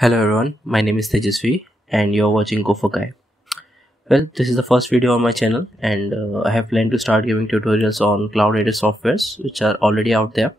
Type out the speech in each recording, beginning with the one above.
Hello everyone, my name is Tejaswi and you're watching Gopher Guy. Well, this is the first video on my channel and uh, I have planned to start giving tutorials on cloud native softwares which are already out there.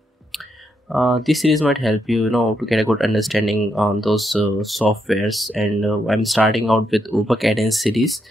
Uh, this series might help you, you know, to get a good understanding on those uh, softwares and uh, I'm starting out with Uber Cadence series.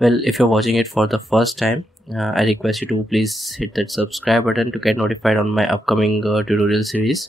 Well, if you're watching it for the first time, uh, I request you to please hit that subscribe button to get notified on my upcoming uh, tutorial series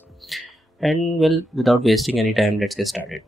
and well without wasting any time let's get started.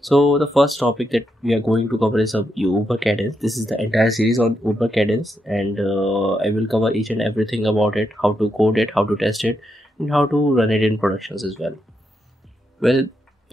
So the first topic that we are going to cover is of uber cadence. This is the entire series on uber cadence. And uh, i will cover each and everything about it how to code it how to test it and how to run it in productions as well. Well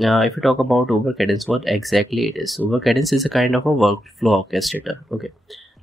uh, if you talk about uber cadence what exactly it is? Uber cadence is a kind of a workflow orchestrator. Okay.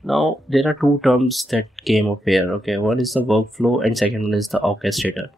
Now there are two terms that came up here. Okay. One is the workflow and second one is the orchestrator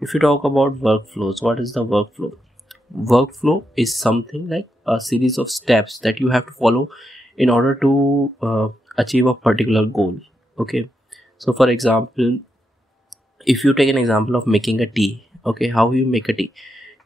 if you talk about workflows what is the workflow? Workflow is something like a series of steps that you have to follow in order to uh, achieve a particular goal okay? So for example if you take an example of making a tea okay how you make a tea?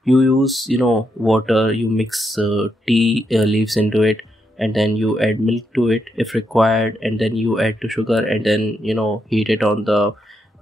You use you know water you mix uh, tea uh, leaves into it and then you add milk to it if required and then you add to sugar and then you know heat it on the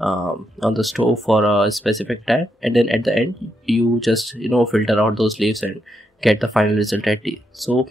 um, on the stove for a specific time and then at the end you just you know filter out those leaves and get the final result at the so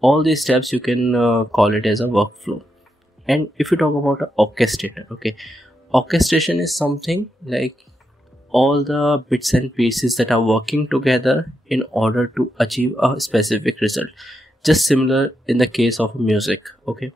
all these steps you can uh, call it as a workflow. And if you talk about an orchestrator okay orchestration is something like all the bits and pieces that are working together in order to achieve a specific result. Just similar in the case of music okay.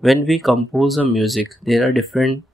When we compose a music there are different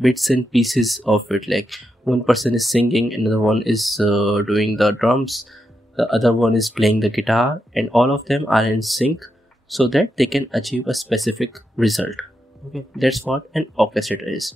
bits and pieces of it. Like one person is singing another one is uh, doing the drums the other one is playing the guitar and all of them are in sync so that they can achieve a specific result. Okay. That's what an orchestrator is.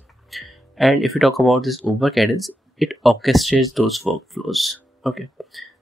And if you talk about this uber cadence it orchestrates those workflows. Okay.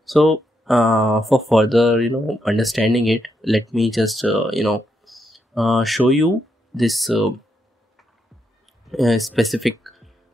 So uh, for further you know understanding it let me just uh, you know uh, show you this uh, specific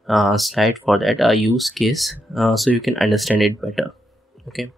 uh, slide for that a use case uh, so you can understand it better. Okay.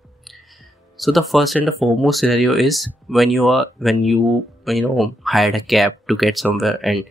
So the first and the foremost scenario is when you are when you you know hired a cab to get somewhere and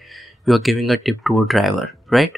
you are giving a tip to a driver right?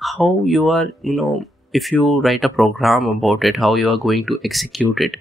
How you are you know if you write a program about it how you are going to execute it.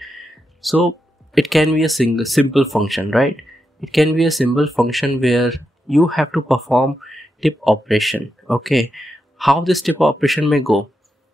So it can be a single simple function right? It can be a simple function where you have to perform tip operation okay? How this tip operation may go?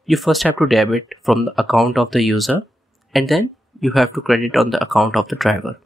You first have to debit from the account of the user and then you have to credit on the account of the driver.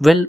Well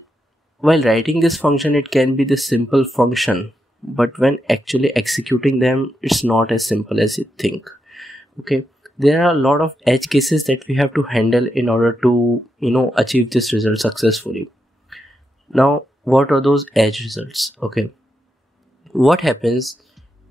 while writing this function it can be this simple function but when actually executing them it's not as simple as you think okay? There are a lot of edge cases that we have to handle in order to you know achieve this result successfully. Now what are those edge results? Okay. What happens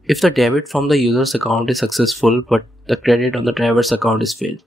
if the debit from the user's account is successful but the credit on the driver's account is failed?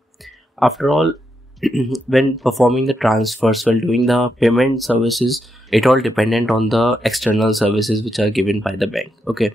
After all when performing the transfers while doing the payment services it all dependent on the external services which are given by the bank. Okay.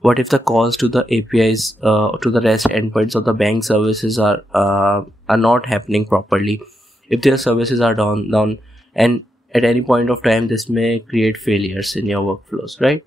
What if the calls to the apis uh, to the rest endpoints of the bank services are uh, are not happening properly? If their services are down down and at any point of time this may create failures in your workflows right?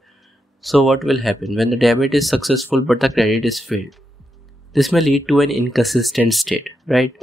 So what will happen? When the debit is successful but the credit is failed this may lead to an inconsistent state right?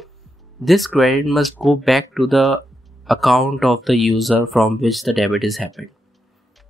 This credit must go back to the account of the user from which the debit is happened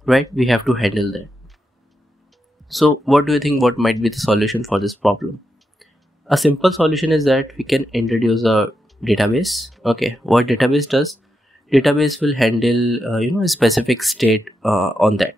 right? We have to handle that. So what do you think what might be the solution for this problem? A simple solution is that we can introduce a database okay? What database does database will handle uh, you know a specific state uh, on that.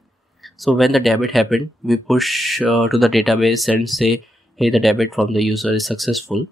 So when the debit happened we push uh, to the database and say hey the debit from the user is successful.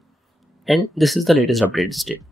And this is the latest updated state.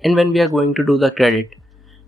And when we are going to do the credit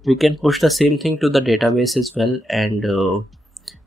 we can push the same thing to the database as well and uh,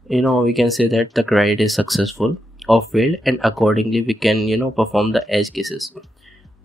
you know we can say that the credit is successful or failed and accordingly we can you know perform the edge cases.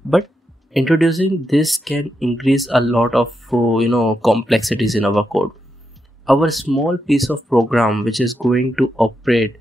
But introducing this can increase a lot of uh, you know complexities in our code. Our small piece of program which is going to operate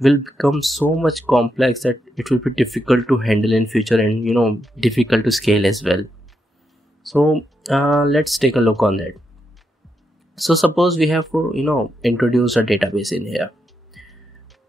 will become so much complex that it will be difficult to handle in future and you know difficult to scale as well. So uh, let's take a look on that. So suppose we have to you know introduced a database in here.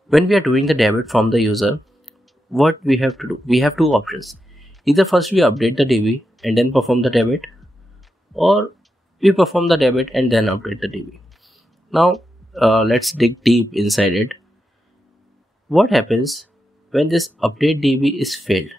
When we are doing the debit from the user what we have to do? We have two options either first we update the db and then perform the debit or we perform the debit and then update the db now uh, let's dig deep inside it. What happens when this update db is failed?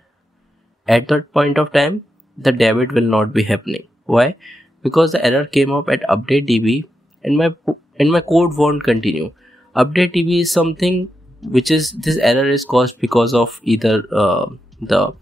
At that point of time the debit will not be happening. Why? Because the error came up at update db and my and my code won't continue. Update db is something which is this error is caused because of either uh, the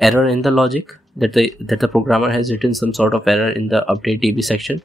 error in the logic that the that the programmer has written some sort of error in the update db section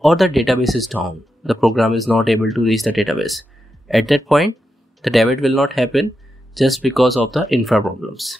or the database is down. The program is not able to reach the database. At that point the debit will not happen just because of the infra problems.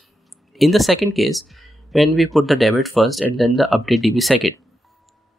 In the second case when we put the debit first and then the update db second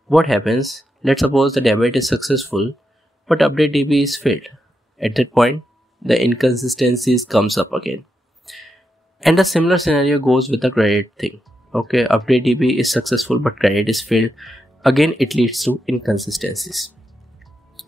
what happens? Let's suppose the debit is successful but update db is failed. At that point the inconsistencies comes up again and a similar scenario goes with the credit thing. Okay update db is successful but credit is failed. Again it leads to inconsistencies.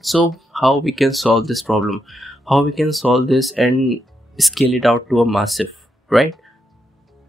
So how we can solve this problem? How we can solve this and scale it out to a massive right?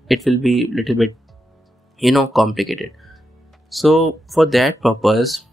It will be a little bit you know complicated. So for that purpose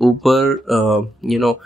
uber uh, you know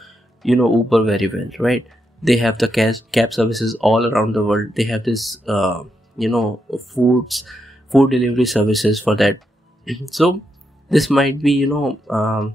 you know uber very well right? They have the cab services all around the world. They have this uh, you know foods food delivery services for that. So this might be you know um,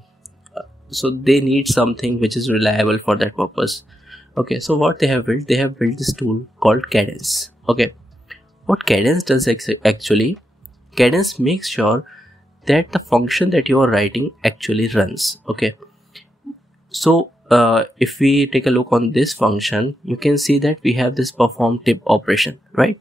so they need something which is reliable for that purpose. Okay so what they have built they have built this tool called cadence. Okay what cadence does actually cadence makes sure that the function that you are writing actually runs. Okay so uh, if we take a look on this function you can see that we have this perform tip operation right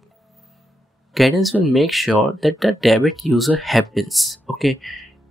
cadence will make sure that the debit user happens okay?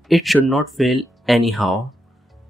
It should not fail anyhow.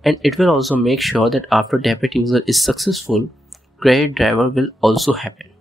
And it will also make sure that after debit user is successful credit driver will also happen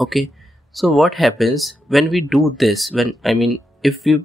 okay? So what happens when we do this? When i mean if we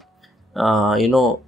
uh, you know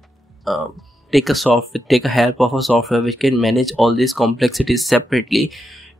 uh, take a software take a help of a software which can manage all these complexities separately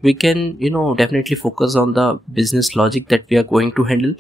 we can you know definitely focus on the business logic that we are going to handle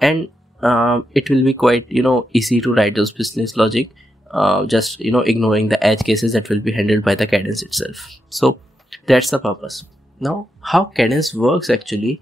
and uh, it will be quite you know easy to write those business logic uh, just you know ignoring the edge cases that will be handled by the cadence itself. So that's the purpose. Now how cadence works actually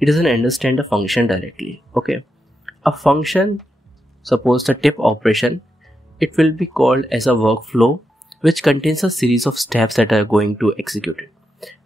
it doesn't understand the function directly okay? A function suppose the tip operation it will be called as a workflow which contains a series of steps that are going to execute it.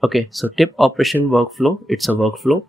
Okay so tip operation workflow it's a workflow.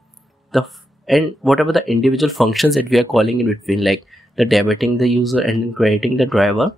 The and whatever the individual functions that we are calling in between like the debiting the user and creating the driver?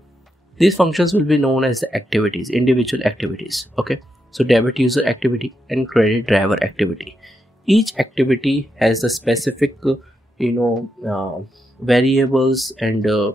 These functions will be known as the activities individual activities okay? So debit user activity and credit driver activity. Each activity has the specific uh, you know uh, variables and uh,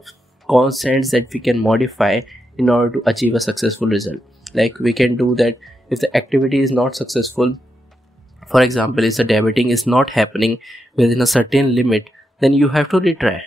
constants that we can modify in order to achieve a successful result. Like we can do that if the activity is not successful for example if the debiting is not happening within a certain limit then you have to retry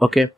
okay?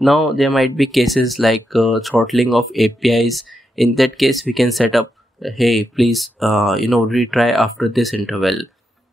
Now there might be cases like uh, throttling of apis in that case we can set up hey please uh, you know retry after this interval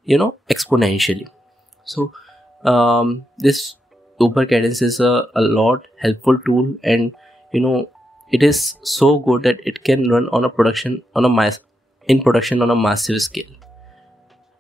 you know exponentially. So um, this uber cadence is a, a lot helpful tool and you know it is so good that it can run on a production on a mass in production on a massive scale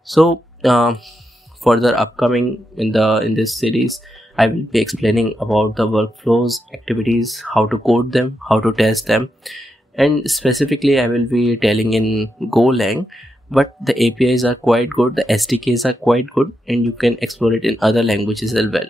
so uh, further upcoming in the in this series i will be explaining about the workflows activities how to code them how to test them. And specifically i will be telling in golang but the apis are quite good the sdks are quite good and you can explore it in other languages as well.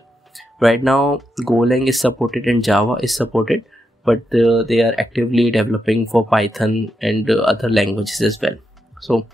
Right now golang is supported and java is supported but uh, they are actively developing for python and uh, other languages as well. So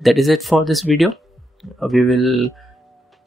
that is it for this video. Uh, we will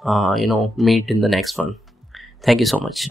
uh, you know meet in the next one. Thank you so much